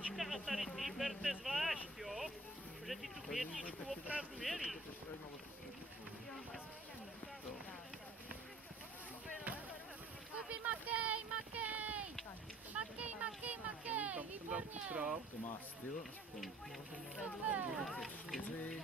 jednička a tady ty berte zvlášť, jo? Protože ty tu jedničku opravdu měli. Kupi, makej, makej! Makej, makej, makej! Výborně! To má styl aspoň. Čtyři.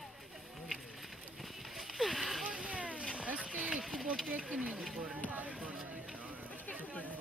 Hezky, Kubo, pěkný.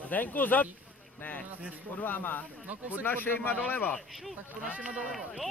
Zdenku, za... Ne, pod váma. No, Pod našejma doleva. Tak pod našima doleva. Jo?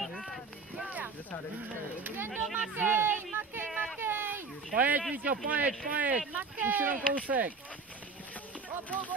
Zdendo, makej, makej, makej! Pojeď, Víťo, pojeď, pojeď. Už jenom kousek.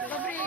Dobrý.